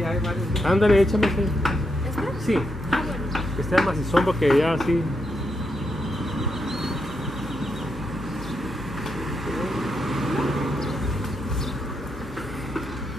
Sí, hay varios. Ándale, échame ese. ¿Este? Sí, Ah, bueno. que esté macizón porque ya así.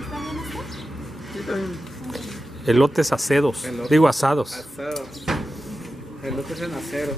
¿Está bien este? Sí, también. Elotes acedos. Elotes. Digo asados. Asados. Elotes en aceros.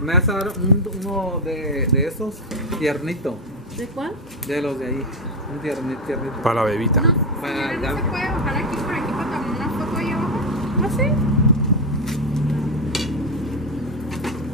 Me vas a dar un- uno de, de esos tiernito. ¿De cuál? De los de ahí. Un tiernito, tiernito. Para la bebita. No, Para señora, no se puede bajar aquí por aquí para tomar una foto ahí abajo. ¿Ah, sí?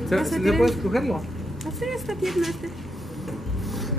¿Se, ¿No se puede escogerlo? Ah, sí, está tierno este.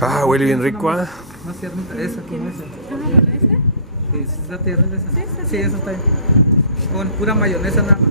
Ah, huele bien rico, ¿ah? Más tiernita, esa, como esa. Ah, este. Sí, sí, está tiernita esa. Sí, está Sí, esa está bien. Con pura mayonesa nada más.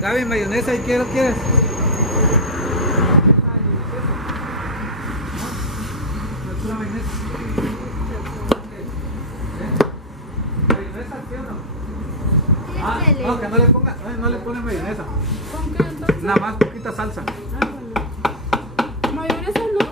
Gaby, mayonesa y quiero, ¿quieres? Pura mayonesa. ¿Mayonesa, sí o no? Ah, no, que no le ponga, no, no le pone mayonesa. ¿Con qué entonces? Nada más poquita salsa. Ah, bueno. ¿Mayonesa no?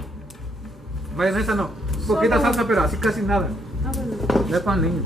Mayonesa no. Poquita Solo- salsa, pero así casi nada. Ah, bueno. Le pan niño.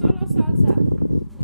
Solo salsa.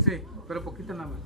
Sí, pero poquita nada más.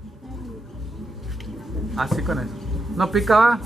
Así con eso. ¿No pica va?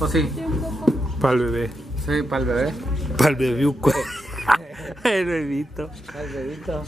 ¿O sí? Sí, un poco. Para el bebé. Sí, para el bebé. Para el bebiuco. el bebito. Para el bebito.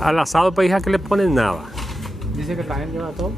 Al asado, pa' hija, que le ponen nada. Dice que también lleva todo.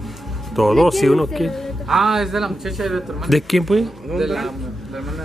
Todo, si uno quiere. Ah, es de la muchacha de tu hermana. ¿De quién, pues? De la, la hermana.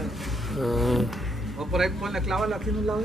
Ah, O por ahí ponle clávala aquí en un lado.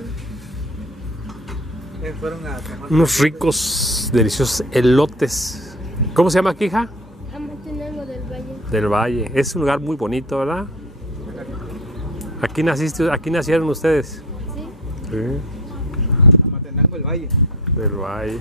Eh, fueron a tomar. unos ricos, deliciosos elotes. ¿Cómo se llama aquí, hija? Amatenango del Valle. Del Valle. Es un lugar muy bonito, ¿verdad? Aquí naciste, aquí nacieron ustedes. Sí. Sí. Matenango, el valle. Del Valle.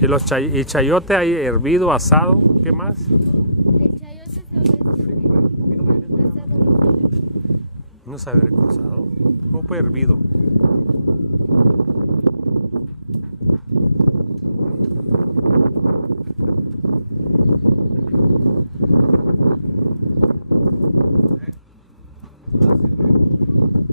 Y los chay- y chayote ahí hervido, asado, ¿qué más? El chayote se ve asado. No sabe recosado. ¿Cómo fue hervido?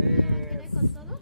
Eh, con todo?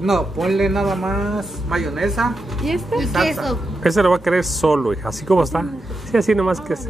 No, ponle nada más mayonesa. ¿Y este? Y salsa. Ese lo va a querer solo, hija, así como está. Sí, así nomás que es.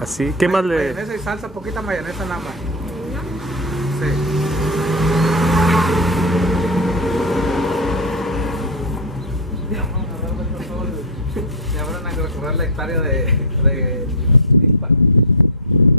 Así. ¿Qué más le.? Mayonesa y salsa, poquita mayonesa nada más. Sí. Ya van a recorrer la hectárea de. de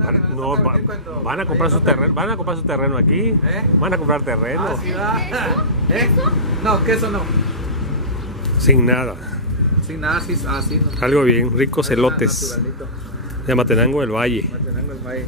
Van, no, va- van a comprar su terreno, van a comprar su terreno aquí. ¿Eh? Van a comprar terreno. Ah, sí, va. ¿Queso? ¿Eh? No, queso no. Sin nada. Sí, nada, sí, así no. Algo bien, ricos elotes. De Matenango del Valle. Matenango el maíz.